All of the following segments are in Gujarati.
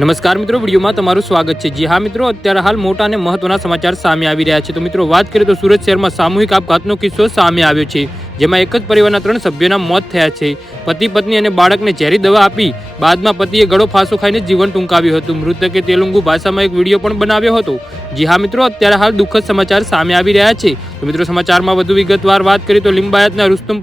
નમસ્કાર મિત્રો, વિડીયોમાં તમારું સ્વાગત છે. જી હા મિત્રો, અત્યારે હાલ મોટા અને મહત્વના સમાચાર સામે આવી રહ્યા છે. તો મિત્રો, વાત કરીએ તો સુરત શહેરમાં સામૂહિક આપઘાતનો કિસ્સો સામે આવ્યો છે, જેમાં એક જ પરિવારના ત્રણ સભ્યોના મોત થયા છે. પતિ, પત્ની અને બાળકને ઝેરી દવા આપી, બાદમાં પતિએ ગળો ફાંસો ખાઈને જીવન ટૂંકાવ્યું હતું. મૃતકે તેલુગુ ભાષામાં એક વીડિયો પણ બનાવ્યો હતો. જી હા મિત્રો, અત્યારે હાલ દુઃખદ સમાચાર સામે આવી રહ્યા છે. તો મિત્રો સમાચારમાં વધુ વિગતવાર વાત કરીએ તો લિંબાયતના રુસ્તુમ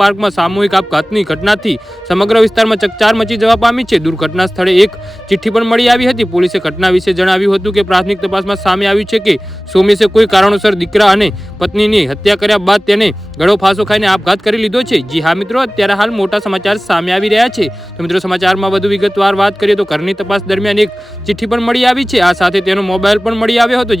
પાર્કમાં સામૂહિક આપઘાતની ઘટનાથી સમગ્ર વિસ્તારમાં ચકચાર મચી જવા પામી છે. દુર્ઘટના સ્થળે એક ચિઠ્ઠી પણ મળી આવી હતી. પોલીસે ઘટના વિશે જણાવ્યું હતું કે પ્રાથમિક તપાસમાં સામે આવ્યું છે કે સોમેશે કોઈ કારણોસર દીકરા અને પત્નીની હત્યા કર્યા બાદ તેને ગળો ફાંસો ખાઈને આપઘાત કરી લીધો છે. જી હા મિત્રો, અત્યારે હાલ મોટા સમાચાર સામે આવી રહ્યા છે. તો મિત્રો સમાચારમાં વધુ વિગતવાર વાત કરીએ તો ઘરની તપાસ દરમિયાન એક ચિઠ્ઠી પણ મળી આવી છે. આ સાથે તેનો મોબાઈલ પણ મળી આવ્યો હતો,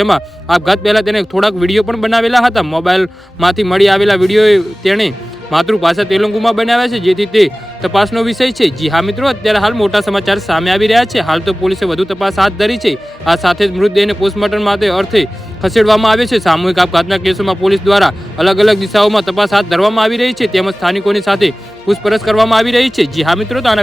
જેમાં આપઘાત પહેલા તેને થોડાક વીડિયો પણ બનાવેલા હતા. મોબાઈલમાંથી મળી આવેલા વીડિયો તેણે માતૃભાષા તેલુગુમાં બનાવ્યા છે, જેથી તે તપાસનો વિષય છે. જી હા મિત્રો, અત્યારે હાલ મોટા સમાચાર સામે આવી રહ્યા છે. હાલ તો પોલીસે વધુ તપાસ હાથ ધરી છે. આ સાથે જ મૃતદેહને પોસ્ટમોર્ટમ માટે અર્થે ખસેડવામાં આવે છે. સામૂહિક આપઘાતના કેસોમાં પોલીસ દ્વારા અલગ અલગ દિશાઓમાં તપાસ હાથ ધરવામાં આવી રહી છે. તેમજ સ્થાનિકોની સાથે પૂછપરછ કરવામાં આવી રહી છે. જી હા મિત્રો, તો આના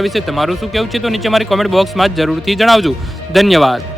વિશે તમારું શું કહેવું છે, તો નીચે મારી કોમેન્ટ બોક્સમાં જરૂરથી જણાવજો. ધન્યવાદ.